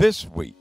this week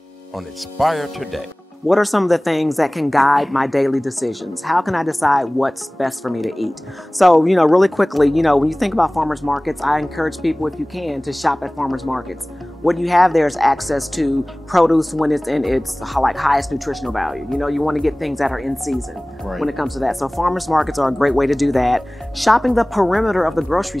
on Aspire Today. What are some of the things that can guide my daily decisions? How can I decide what's best for me to eat? So, you know, really quickly, you know, when you think about farmers markets, I encourage people, if you can, to shop at farmers markets. What you have there is access to produce when it's in its like highest nutritional value. You know, you want to get things that are in season Right. when it comes to that. So, farmers markets are a great way to do that. Shopping the perimeter of the grocery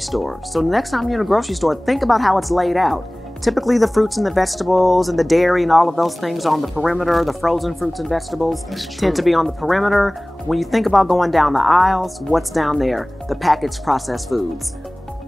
store. So, next time you're in a grocery store, think about how it's laid out. Typically, the fruits and the vegetables and the dairy and all of those things on the perimeter. The frozen fruits and vegetables tend to be on the perimeter. When you think about going down the aisles, what's down there? The packaged processed foods.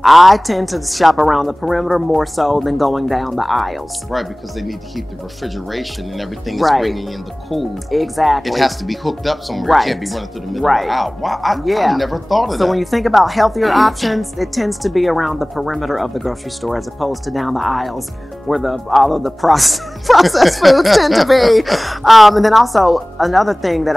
I tend to shop around the perimeter more so than going down the aisles. Right, because they need to keep the refrigeration and everything is Right. bringing in the cool. Exactly. It has to be hooked up somewhere. Right. It can't be running through the middle Right. of the aisle. Wow, I, Yeah. I never thought of So that. So when you think about healthier options, it tends to be around the perimeter of the grocery store as opposed to down the aisles where the all of the process, processed foods tend to be. Um, and then also another thing that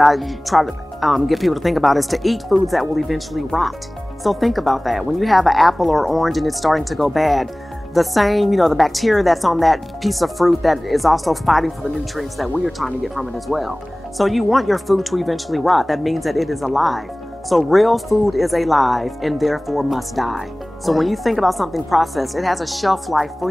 I try to um, get people to think about is to eat foods that will eventually rot. So think about that. When you have an apple or orange and it's starting to go bad, the same, you know, the bacteria that's on that piece of fruit that is also fighting for the nutrients that we are trying to get from it as well. So you want your food to eventually rot. That means that it is alive. So real food is alive and therefore must die. So when you think about something processed, it has a shelf life for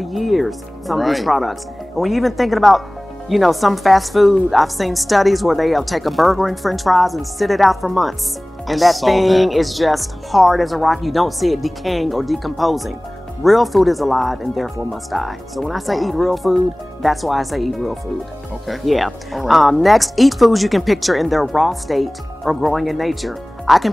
years, some of these products. And when you're even thinking about, you know, some fast food, I've seen studies where they'll take a burger and french fries and sit it out for months. And that thing that. is just hard as a rock. You don't see it decaying or decomposing. Real food is alive and therefore must die. So when I say eat real food, that's why I say eat real food. okay. Yeah. All right. Um, next, eat foods you can picture in their raw state or growing in nature. I can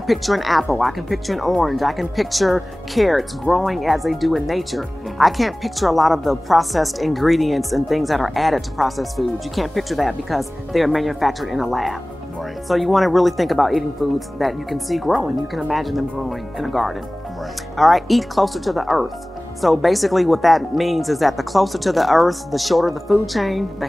picture an apple. I can picture an orange. I can picture carrots growing as they do in nature. Mm-hmm. I can't picture a lot of the processed ingredients and things that are added to processed foods. You can't picture that because they are manufactured in a lab. Right. So you want to really think about eating foods that you can see growing. You can imagine them growing in a garden. Right. All right, eat closer to the earth. So basically, what that means is that the closer to the earth, the shorter the food chain, the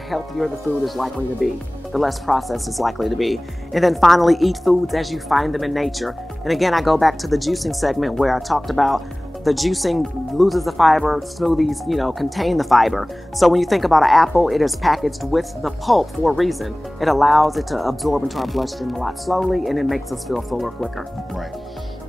healthier the food is likely to be, the less processed it's likely to be. And then finally, eat foods as you find them in nature. And again, I go back to the juicing segment where I talked about the juicing loses the fiber, smoothies, you know, contain the fiber. So when you think about an apple, it is packaged with the pulp for a reason. It allows it to absorb into our bloodstream a lot slowly and it makes us feel fuller quicker. Right.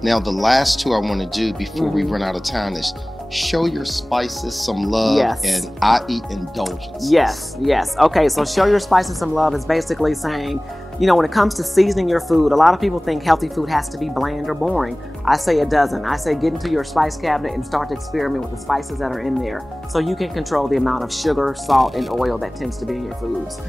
Now, the last two I want to do before we Mm-hmm. run out of time is show your spices some love Yes. and I eat indulgence. Yes, yes. Okay, so show your spices some love is basically saying, you know, when it comes to seasoning your food, a lot of people think healthy food has to be bland or boring. I say it doesn't. I say get into your spice cabinet and start to experiment with the spices that are in there so you can control the amount of sugar, salt, and oil that tends to be in your foods.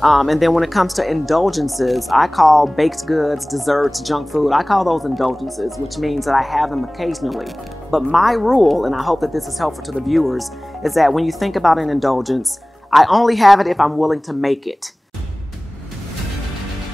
Um, and then when it comes to indulgences, I call baked goods, desserts, junk food, I call those indulgences, which means that I have them occasionally. But my rule, and I hope that this is helpful to the viewers, is that when you think about an indulgence, I only have it if I'm willing to make it.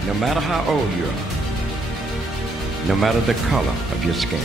No matter how old you are, no matter the color of your skin,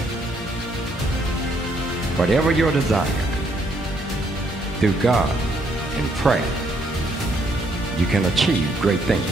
whatever your desire, through God and prayer, you can achieve great things.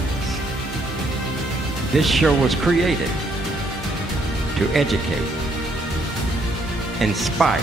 This show was created to educate, inspire,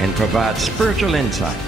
and provide spiritual insight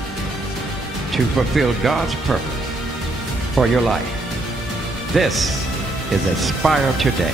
to fulfill God's purpose for your life. This is Aspire Today.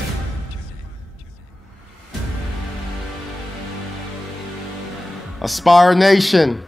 Aspire Nation,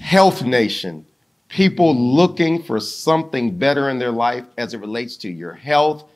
Health Nation, people looking for something better in their life as it relates to your health,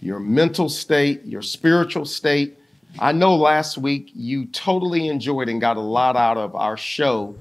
your mental state, your spiritual state. I know last week you totally enjoyed and got a lot out of our show.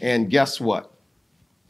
And guess what?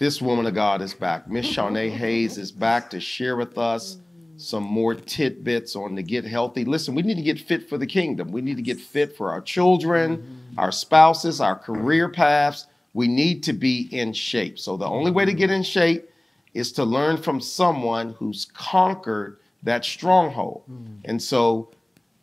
This woman of God is back. Miss Shauné Hayes is back to share with us some more tidbits on to get healthy. Listen, we need to get fit for the kingdom. We need to get fit for our children, mm-hmm. our spouses, our career paths. We need to be in shape. So the only way to get in shape is to learn from someone who's conquered that stronghold. Mm. And so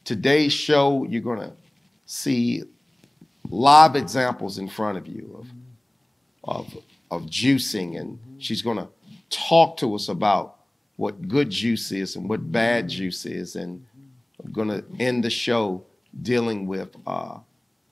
today's show, you're going to see live examples in front of you of, mm. of, of juicing, and she's going to talk to us about what good juice is and what bad juice is. And I'm going to end the show dealing with uh,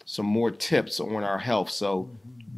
some more tips on our health. So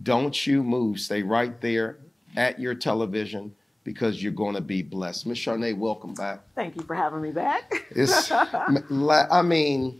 don't you move. Stay right there at your television because you're going to be blessed. Miss Shauné, welcome back. Thank you for having me back. It's, I mean,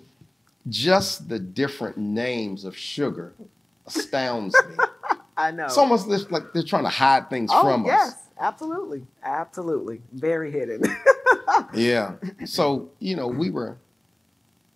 just the different names of sugar astounds me. I know. It's almost like they're trying to hide things oh, from yes, us. Yes, absolutely. Absolutely. Very hidden. yeah. So, you know, we were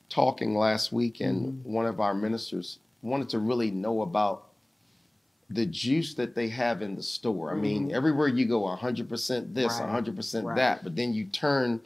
talking last week, and Mm-hmm. one of our ministers wanted to really know about the juice that they have in the store. I mean, Mhm. everywhere you go, 100% this, Right, 100% right. that, but then you turn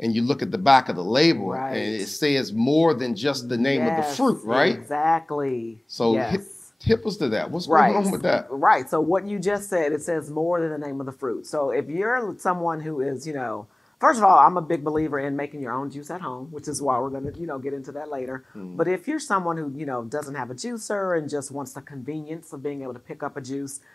and you look at the back of the label Right. and it says more than just the name of the fruit, right? Exactly. So yes. Hip us to that. What's right. going on with that? Right. So what you just said, it says more than the name of the fruit. So if you're someone who is, you know, first of all, I'm a big believer in making your own juice at home, which is why we're going to, you know, get into that later. Hmm. But if you're someone who, you know, doesn't have a juicer and just wants the convenience of being able to pick up a juice,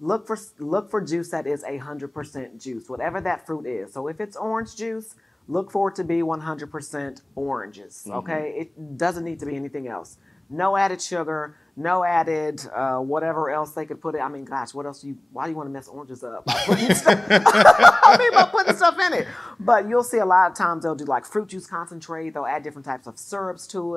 look for look for juice that is a hundred percent juice, whatever that fruit is. So if it's orange juice, look for it to be 100% oranges. Mm-hmm. Okay, it doesn't need to be anything else. No added sugar, no added uh, whatever else they could put it. I mean, gosh, what else do you? Why do you want to mess oranges up? By putting stuff, I mean, by putting stuff in it. But you'll see a lot of times they'll do like fruit juice concentrate. They'll add different types of syrups to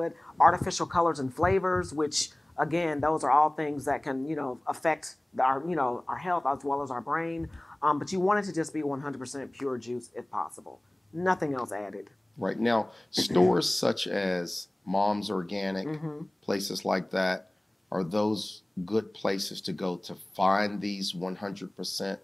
it, artificial colors and flavors, which again, those are all things that can you know affect our you know our health as well as our brain. Um, but you want it to just be 100% pure juice if possible. Nothing else added. Right now, stores such as Mom's Organic, Mm-hmm. places like that, are those good places to go to find these 100%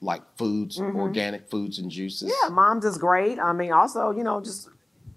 like foods, organic foods and juices? Mm-hmm. Yeah, Mom's is great. I mean, also, you know, just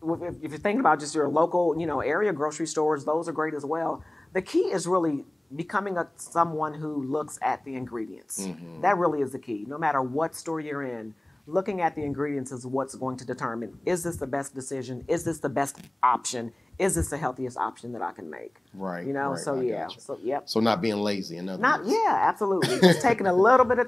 if, if you're thinking about just your local, you know, area grocery stores, those are great as well. The key is really becoming a someone who looks at the ingredients. That really is the key. No matter what store you're in, looking at the ingredients is what's going to determine is this the best decision? Is this the best option? Is this the healthiest option that I can make? Right. You know, right, so I yeah. So yep. So not being lazy, other Not words. yeah, absolutely. Just taking a little bit of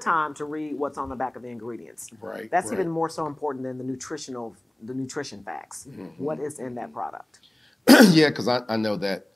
time to read what's on the back of the ingredients. Right, That's right. even more so important than the nutritional the nutrition facts. Mm-hmm. What is in that product? yeah, because I, I know that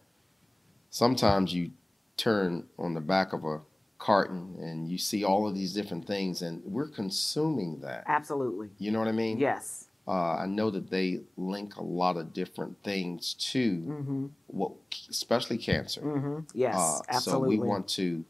sometimes you turn on the back of a carton and you see all of these different things, and we're consuming that. Absolutely. You know what I mean? Yes. Uh, I know that they link a lot of different things to Mm-hmm. what, especially cancer. Mm-hmm. Yes. Uh, absolutely. So we want to,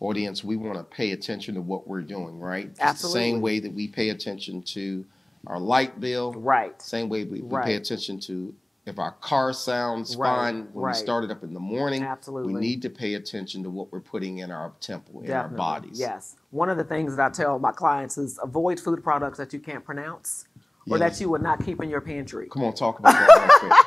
audience, we want to pay attention to what we're doing, right? Just The same way that we pay attention to our light bill, right. same way we, we Right. pay attention to if our car sounds Right, fine when right. we start it up in the morning. Absolutely. We need to pay attention to what we're putting in our temple, in Definitely. our bodies. Yes. One of the things that I tell my clients is avoid food products that you can't pronounce or Yeah. that you would not keep in your pantry. Come on, talk about that.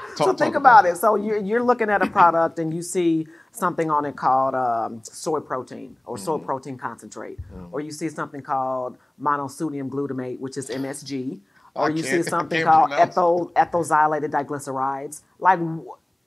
Talk, so talk think about it. So you're, you're looking at a product and you see something on it called um, soy protein or soy Mm-hmm. protein concentrate, or you see something called monosodium glutamate, which is MSG, or I you see something called ethyl ethyl diglycerides. Like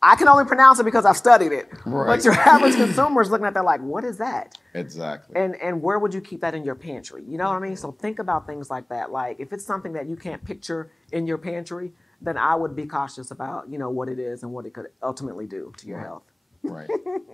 I can only pronounce it because I've studied it, Right. but your average consumer is looking at that like, what is that? Exactly. And and where would you keep that in your pantry? You know what I mean? So think about things like that. Like if it's something that you can't picture in your pantry, then I would be cautious about, you know, what it is and what it could ultimately do to your Right. health. Right.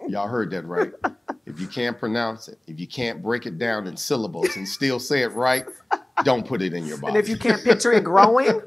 Y'all heard that right. If you can't pronounce it, if you can't break it down in syllables and still say it right, don't put it in your body. And if you can't picture it growing,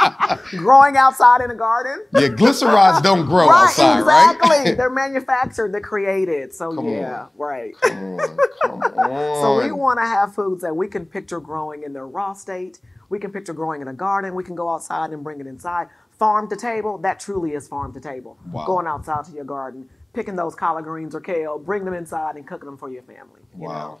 growing outside in a garden. yeah, glycerides don't grow right, outside, exactly. right? They're manufactured, they're created. So Come yeah, on. right. come on, come on. So we want to have foods that we can picture growing in their raw state. We can picture growing in a garden. We can go outside and bring it inside. Farm to table, that truly is farm to table. Wow. Going outside to your garden, picking those collard greens or kale, bring them inside and cooking them for your family. You Wow. know?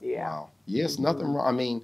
Yeah. Wow. Yes, nothing wrong. I mean,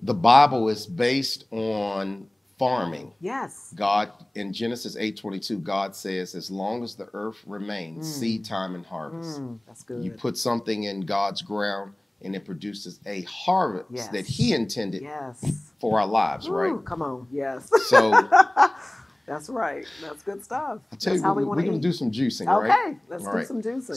the Bible is based on farming. Yes. God in Genesis 8:22, God says, as long as the earth remains, seed time and harvest. Mm, that's good. You put something in God's ground and it produces a harvest Yes. that He intended yes. for our lives, Ooh, right? come on. Yes. So that's right. That's good stuff. I tell that's you, we we're want to going eat. to do some juicing, okay. right? Let's All do right. some juicing.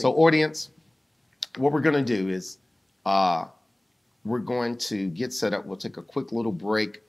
So, audience, what we're going to do is uh, we're going to get set up. We'll take a quick little break.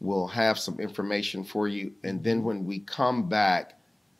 We'll have some information for you. And then when we come back,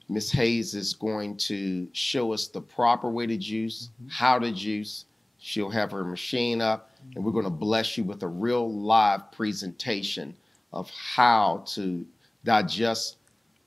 Miss Hayes is going to show us the proper way to juice, Mm-hmm. how to juice, She'll have her machine up, and we're going to bless you with a real live presentation of how to digest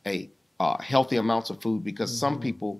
a uh, healthy amounts of food because mm-hmm. some people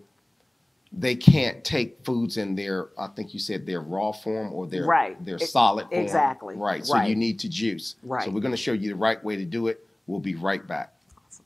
they can't take foods in their I think you said their raw form or their right. their solid form. Exactly. Right. So right. you need to juice. Right. So we're going to show you the right way to do it. We'll be right back. Awesome.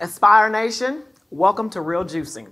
Aspire Nation, welcome to Real Juicing.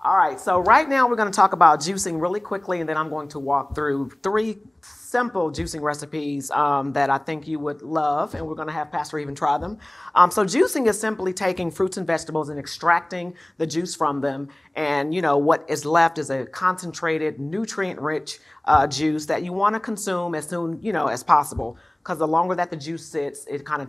All right, so right now we're going to talk about juicing really quickly, and then I'm going to walk through three simple juicing recipes um, that I think you would love, and we're going to have Pastor even try them. Um, so juicing is simply taking fruits and vegetables and extracting the juice from them, and you know what is left is a concentrated, nutrient-rich uh, juice that you want to consume as soon you know as possible, because the longer that the juice sits, it kind of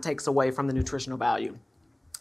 takes away from the nutritional value.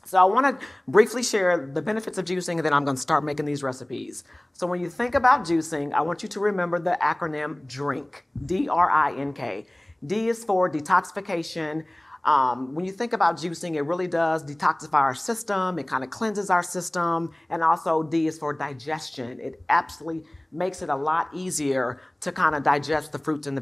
So I want to briefly share the benefits of juicing and then I'm going to start making these recipes. So when you think about juicing, I want you to remember the acronym DRINK, D-R-I-N-K. D is for detoxification. Um, when you think about juicing, it really does detoxify our system. It kind of cleanses our system. And also D is for digestion. It absolutely makes it a lot easier to kind of digest the fruits and the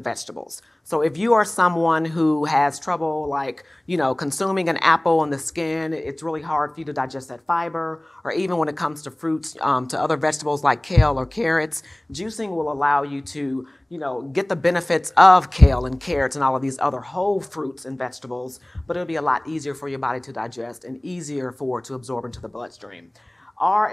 vegetables. So if you are someone who has trouble like, you know, consuming an apple on the skin, it's really hard for you to digest that fiber, or even when it comes to fruits, um, to other vegetables like kale or carrots, juicing will allow you to, you know, get the benefits of kale and carrots and all of these other whole fruits and vegetables, but it'll be a lot easier for your body to digest and easier for it to absorb into the bloodstream. R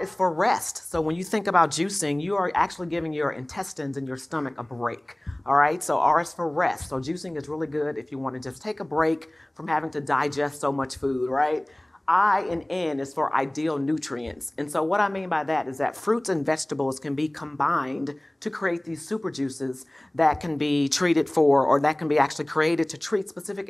is for rest. So when you think about juicing, you are actually giving your intestines and your stomach a break. All right, so R is for rest. So juicing is really good if you want to just take a break from having to digest so much food, right? I and N is for ideal nutrients. And so, what I mean by that is that fruits and vegetables can be combined to create these super juices that can be treated for, or that can be actually created to treat specific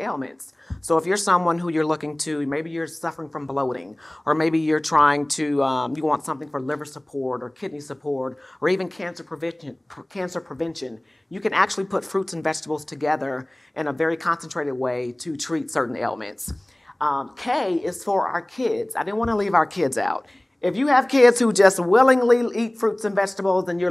ailments. So, if you're someone who you're looking to, maybe you're suffering from bloating, or maybe you're trying to, um, you want something for liver support, or kidney support, or even cancer prevention, cancer prevention, you can actually put fruits and vegetables together in a very concentrated way to treat certain ailments. Um, K is for our kids. I didn't want to leave our kids out. If you have kids who just willingly eat fruits and vegetables, then you're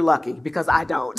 lucky because I don't.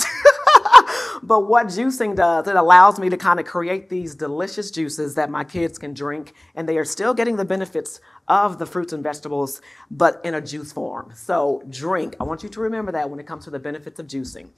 but what juicing does, it allows me to kind of create these delicious juices that my kids can drink, and they are still getting the benefits of the fruits and vegetables, but in a juice form. So, drink. I want you to remember that when it comes to the benefits of juicing.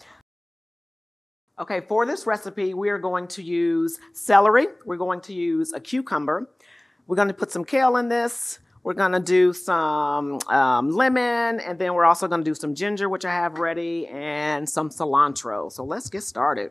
Okay, for this recipe, we are going to use celery, we're going to use a cucumber, we're going to put some kale in this. We're going to do some um, lemon, and then we're also going to do some ginger, which I have ready, and some cilantro. So let's get started.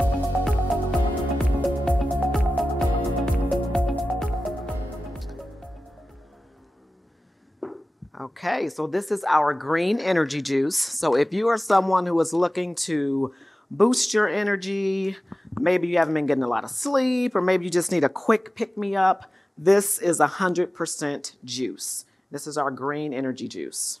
So this is our green energy juice. So if you are someone who is looking to boost your energy, maybe you haven't been getting a lot of sleep, or maybe you just need a quick pick me up, this is 100% juice. This is our green energy juice.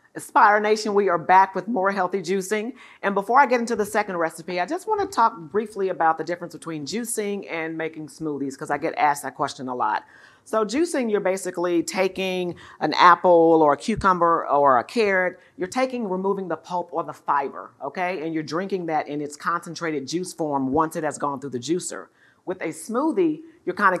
Aspire Nation, we are back with more healthy juicing. And before I get into the second recipe, I just want to talk briefly about the difference between juicing and making smoothies because I get asked that question a lot. So juicing, you're basically taking an apple or a cucumber or a carrot. You're taking, removing the pulp or the fiber, okay? And you're drinking that in its concentrated juice form once it has gone through the juicer. With a smoothie, you're kind of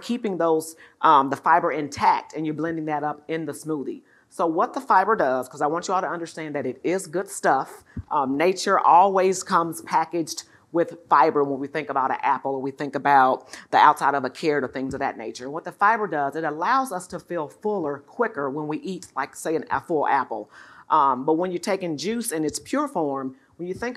keeping those, um, the fiber intact and you're blending that up in the smoothie. So what the fiber does, because I want you all to understand that it is good stuff. Um, nature always comes packaged with fiber when we think about an apple or we think about the outside of a carrot or things of that nature. And what the fiber does, it allows us to feel fuller quicker when we eat, like, say, an, a full apple. Um, but when you're taking juice in its pure form, when you think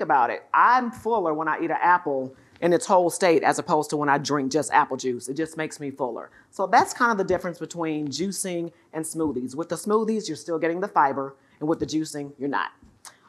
about it, I'm fuller when I eat an apple in its whole state as opposed to when I drink just apple juice. It just makes me fuller. So that's kind of the difference between juicing and smoothies. With the smoothies, you're still getting the fiber, and with the juicing, you're not.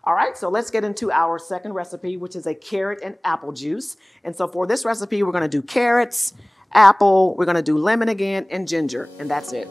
All right, so let's get into our second recipe, which is a carrot and apple juice. And so for this recipe, we're gonna do carrots, apple, we're gonna do lemon again, and ginger, and that's it.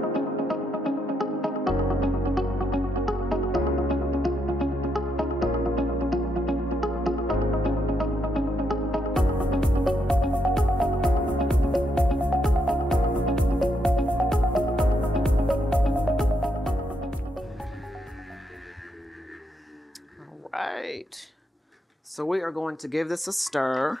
To give this a stir.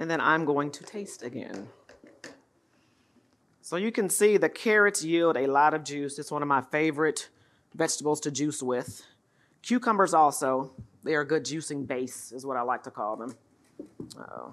And then I'm going to taste again. So you can see the carrots yield a lot of juice. It's one of my favorite vegetables to juice with. Cucumbers also, they are a good juicing base is what I like to call them. Uh-oh.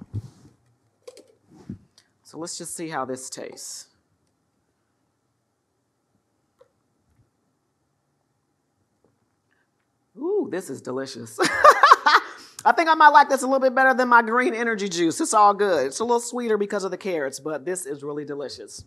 So let's just see how this tastes. Ooh, this is delicious. I think I might like this a little bit better than my green energy juice. It's all good. It's a little sweeter because of the carrots, but this is really delicious.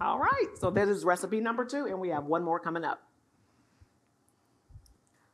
All right, so that is recipe number two, and we have one more coming up.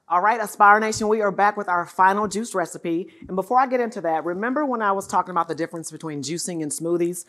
All right, Aspire Nation, we are back with our final juice recipe. And before I get into that, remember when I was talking about the difference between juicing and smoothies?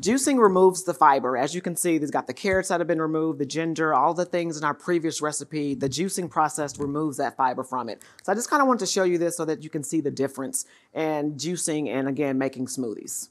Juicing removes the fiber. As you can see, there's got the carrots that have been removed, the ginger, all the things in our previous recipe. The juicing process removes that fiber from it. So I just kind of wanted to show you this so that you can see the difference in juicing and again, making smoothies.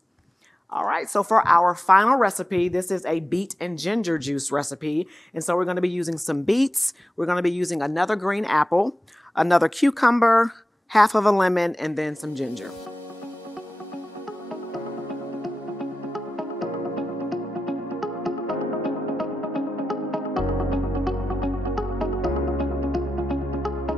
All right, so for our final recipe, this is a beet and ginger juice recipe. And so we're gonna be using some beets, we're gonna be using another green apple, another cucumber, half of a lemon, and then some ginger.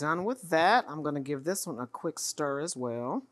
Done with that. I'm going to give this one a quick stir as well.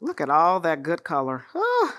Look at all that good color. Ah.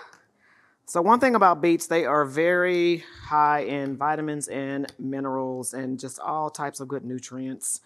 So one thing about beets, they are very high in vitamins and minerals and just all types of good nutrients.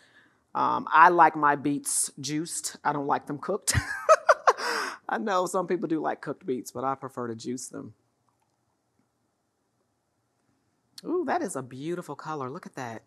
Um, I like my beets juiced. I don't like them cooked. I know some people do like cooked beets, but I prefer to juice them. Ooh, that is a beautiful color. Look at that.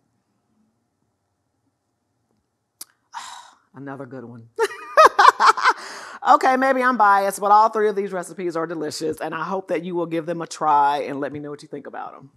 Another good one. okay, maybe I'm biased, but all three of these recipes are delicious, and I hope that you will give them a try and let me know what you think about them.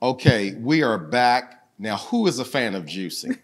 Okay, we are back. Now, who is a fan of juicing?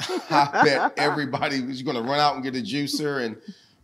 I bet everybody is going to run out and get a juicer. And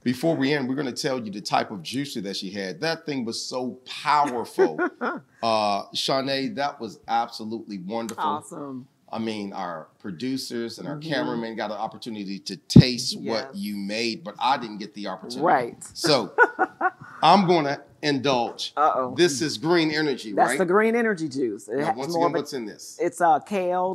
before we end, we're going to tell you the type of juicer that she had. That thing was so powerful. uh, Shauné, that was absolutely wonderful. Awesome. I mean, our producers and our cameramen got an opportunity to taste Mm-hmm. Yes. what you made, but I didn't get the opportunity. Right. So I'm going to indulge. Uh-oh. This is green energy, That's right? the green energy juice. It Now, once again, what's in this? It's uh, kale,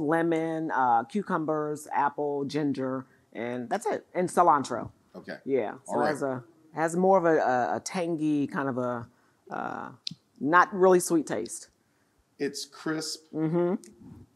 lemon, uh, cucumbers, apple, ginger, and that's it. And cilantro. Okay. Yeah. So All it has a has more of a, a, a tangy kind of a uh, not really sweet taste. It's crisp.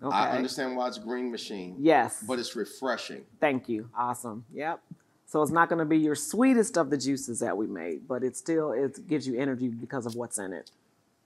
Okay. I understand why it's green machine. Yes. But it's refreshing. Thank you. Awesome. Yep. So it's not going to be your sweetest of the juices that we made, but it still it gives you energy because of what's in it.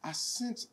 I sense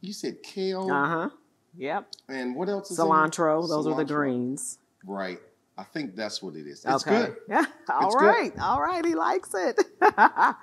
you said kale Uh huh. Yep. and what else Cilantro. Those are the greens. Right. I think that's what it is. It's okay. good. Yeah. All It's good. right. All right. He likes it.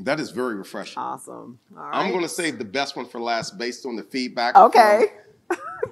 That is very refreshing. awesome. All right. I'm going to save the best one for last based on the feedback. Okay.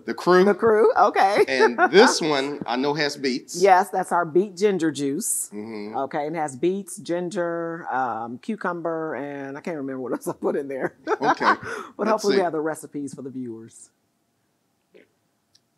The crew. The crew. Okay. and this one I know has beets. Yes, that's our beet ginger juice. Mhm. Okay, and it has beets, ginger, um, cucumber, and I can't remember what else I put in there. Okay, but let's hopefully see. we have the recipes for the viewers.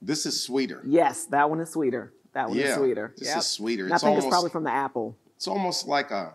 This is sweeter. Yes, that one is sweeter. That one is Yeah, sweeter. this Yep. is sweeter. And I It's think it's probably from the apple. It's almost like a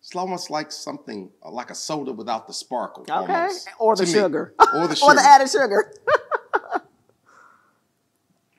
It's almost like something uh, like a soda without the sparkle. Okay. almost, Or the me. sugar. Or the or the added sugar.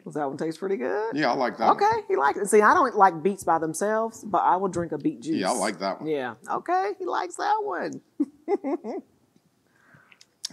Does that one taste pretty good? Yeah, I like that. one. Okay, he likes it. See, I don't like beets by themselves, but I will drink a beet juice. Yeah, I like that one. Yeah. Okay, he likes that one.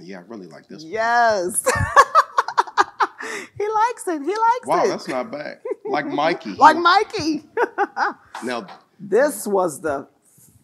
Yeah, I really like this. one. Yes. He likes it. He likes Wow, it. Wow, that's not bad. Like Mikey. like Mikey. Now, this was the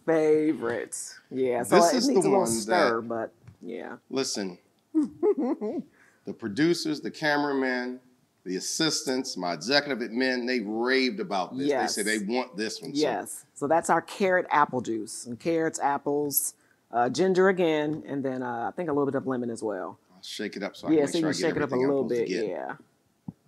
favorite. Yeah. So This it is the a little one stir, that- but yeah. listen. the producers, the cameramen, the assistants, my executive admin, they raved about this. Yes. They said they want this one. So Yes. So that's our carrot apple juice. And carrots, apples, uh, ginger again, and then uh, I think a little bit of lemon as well. I'll shake it up so I yeah, can make so you sure I can get shake it up a little bit. Yeah.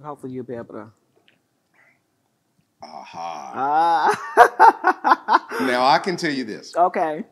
Hopefully you'll be able to. Aha. Ah. Now I can tell you this. okay.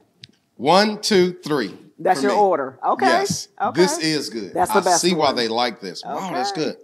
One, two, three. That's your me. order. Okay. Yes. Okay. This is good. That's the I best see why they like this. Wow, that's good.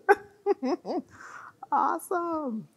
awesome.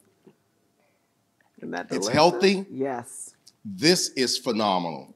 Isn't that It's healthy. Yes. This is phenomenal.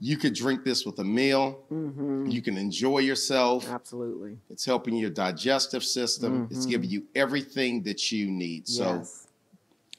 You could drink this with a meal. Mm-hmm. You can enjoy yourself. Absolutely. It's helping your digestive system. It's giving you everything that you need. So Mm-hmm. yes.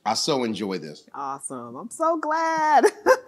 I so enjoy this. Awesome. I'm so glad.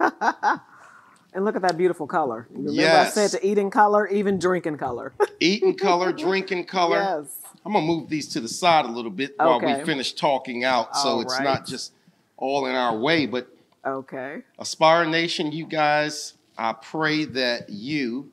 and look at that beautiful color. Remember Yes. I said to eating color, even drinking color. Eating color, drinking color. yes. I'm gonna move these to the side a little bit while we finish talking out, so All it's right. not just all in our way. But Okay. Aspire Nation, you guys, I pray that you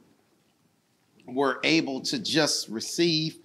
were able to just receive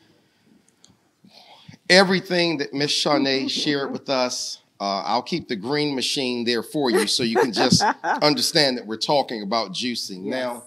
everything that Miss Shauné shared with us. Uh, I'll keep the green machine there for you so you can just understand that we're talking about juicing. Now,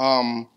um,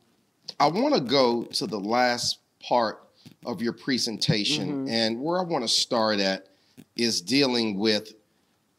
I want to go to the last part of your presentation, Mm-hmm. and where I want to start at is dealing with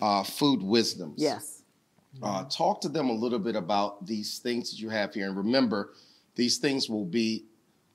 uh, food wisdoms. Yes. Uh, talk to them a little bit about these things that you have here, and remember, these things will be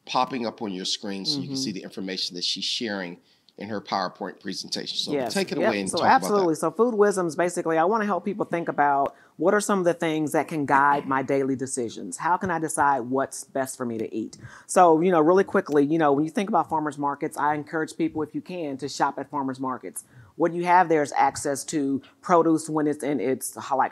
popping up on your screen so Mm-hmm. you can see the information that she's sharing in her PowerPoint presentation. So yes. take it Yep. away and so talk absolutely. about So food wisdoms basically I want to help people think about what are some of the things that can guide my daily decisions? How can I decide what's best for me to eat? So, you know, really quickly, you know, when you think about farmers markets, I encourage people if you can to shop at farmers markets. What you have there is access to produce when it's in its like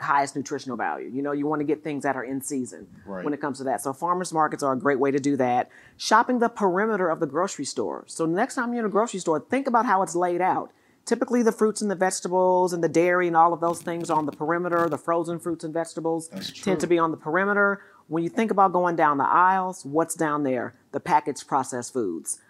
highest nutritional value. You know, you want to get things that are in season Right. when it comes to that. So farmers markets are a great way to do that. Shopping the perimeter of the grocery store. So next time you're in a grocery store, think about how it's laid out. Typically, the fruits and the vegetables and the dairy and all of those things are on the perimeter. The frozen fruits and vegetables tend to be on the perimeter. When you think about going down the aisles, what's down there? The packaged processed foods.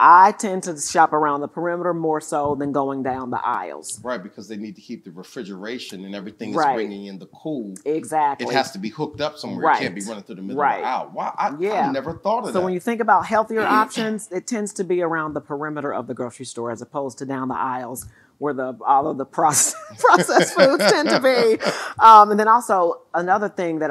I tend to shop around the perimeter more so than going down the aisles. Right, because they need to keep the refrigeration and everything Right. is bringing in the cool. Exactly. It has to be hooked up somewhere. It can't be running through the middle Right. of the aisle. Wow, I, Yeah. I never thought of So that. So when you think about healthier options, it tends to be around the perimeter of the grocery store as opposed to down the aisles where the all of the process, processed foods tend to be. Um, and then also another thing that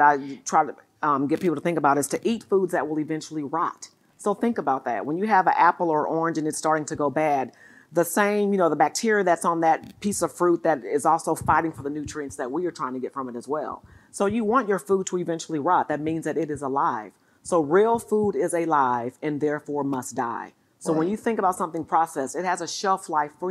I try to um, get people to think about is to eat foods that will eventually rot. So think about that. When you have an apple or orange and it's starting to go bad, the same, you know, the bacteria that's on that piece of fruit that is also fighting for the nutrients that we are trying to get from it as well. So you want your food to eventually rot. That means that it is alive. So real food is alive and therefore must die. So when you think about something processed, it has a shelf life for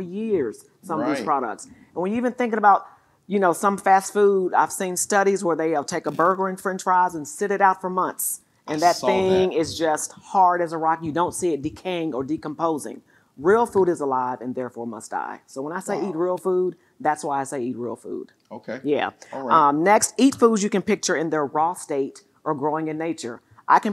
years, some of these products. And when you're even thinking about, you know, some fast food, I've seen studies where they'll take a burger and french fries and sit it out for months. And I that thing that. is just hard as a rock. You don't see it decaying or decomposing. Real food is alive and therefore must die. So when I say Wow. eat real food, that's why I say eat real food. okay. Yeah. All right. Um, next, eat foods you can picture in their raw state or growing in nature. I can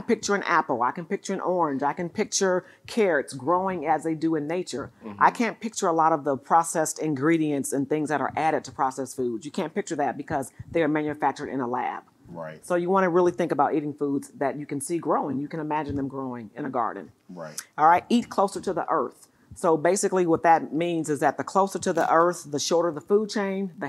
picture an apple. I can picture an orange. I can picture carrots growing as they do in nature. Mm-hmm. I can't picture a lot of the processed ingredients and things that are added to processed foods. You can't picture that because they are manufactured in a lab. Right. So you want to really think about eating foods that you can see growing. You can imagine them growing in a garden. Right. All right, eat closer to the earth. So basically, what that means is that the closer to the earth, the shorter the food chain, the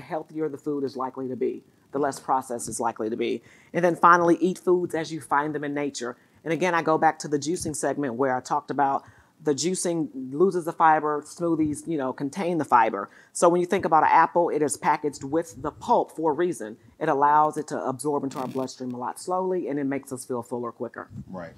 healthier the food is likely to be, the less processed is likely to be. And then finally, eat foods as you find them in nature. And again, I go back to the juicing segment where I talked about the juicing loses the fiber. Smoothies, you know, contain the fiber. So when you think about an apple, it is packaged with the pulp for a reason. It allows it to absorb into our bloodstream a lot slowly, and it makes us feel fuller quicker. Right.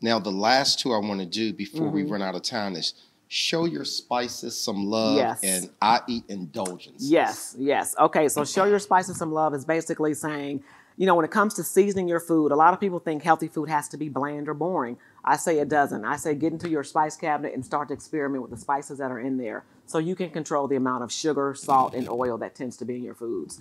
Now, the last two I want to do before we Mm-hmm. run out of time is show your spices some love Yes. and I eat indulgence. Yes, yes. Okay, so show your spices some love is basically saying, you know, when it comes to seasoning your food, a lot of people think healthy food has to be bland or boring. I say it doesn't. I say get into your spice cabinet and start to experiment with the spices that are in there so you can control the amount of sugar, salt, and oil that tends to be in your foods.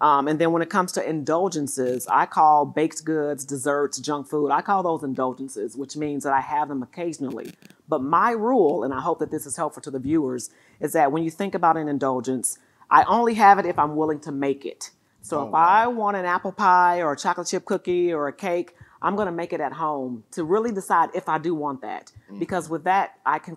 Um, and then when it comes to indulgences, I call baked goods, desserts, junk food, I call those indulgences, which means that I have them occasionally. But my rule, and I hope that this is helpful to the viewers, is that when you think about an indulgence, I only have it if I'm willing to make it. So if I want an apple pie or a chocolate chip cookie or a cake, I'm going to make it at home to really decide if I do want that. Because with that, I can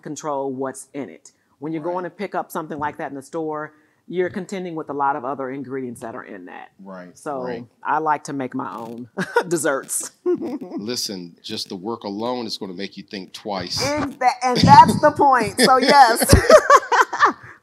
control what's in it. When you're going to pick up something like that in the store, you're contending with a lot of other ingredients that are in that. Right. So right. I like to make my own desserts. Listen, just the work alone is going to make you think twice. and and that's the point. So yes.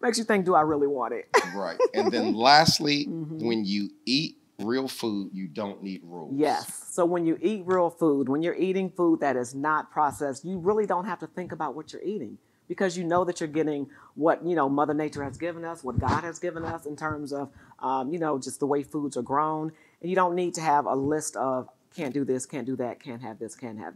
Makes you think, do I really want it? right. And then lastly, Mm-hmm. when you eat real food, you don't need rules. Yes. So when you eat real food, when you're eating food that is not processed, you really don't have to think about what you're eating because you know that you're getting what you know Mother Nature has given us, what God has given us in terms of um, you know just the way foods are grown, and you don't need to have a list of can't do this, can't do that, can't have this, can't have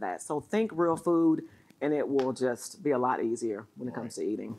that. So think real food, and it will just be a lot easier when it comes to eating.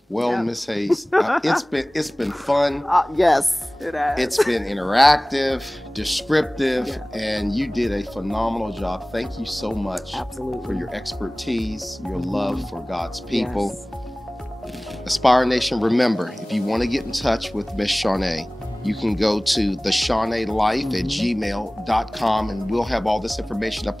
Well, Yeah. Miss Hayes, uh, it's been it's been fun. Uh, yes, it has. It's been interactive, descriptive, Yeah. and you did a phenomenal job. Thank you so much Absolutely. for your expertise, your love for God's people. Yes. Aspire Nation, remember, if you want to get in touch with Miss Shauné, you can go to the Shauné Life at gmail.com and we'll have all this information up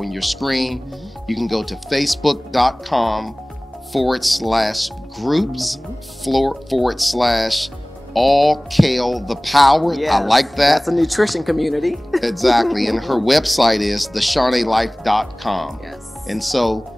on your screen. You can go to facebook.com forward slash groups floor, forward slash all kale the power. I like that. That's a nutrition community. exactly. And her website is theshawnelife.com. yes. And so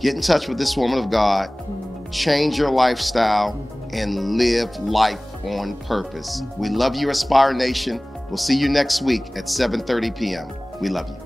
get in touch with this woman of God, change your lifestyle, and live life on purpose. We love you, Aspire Nation. We'll see you next week at 7:30 p.m. We love you.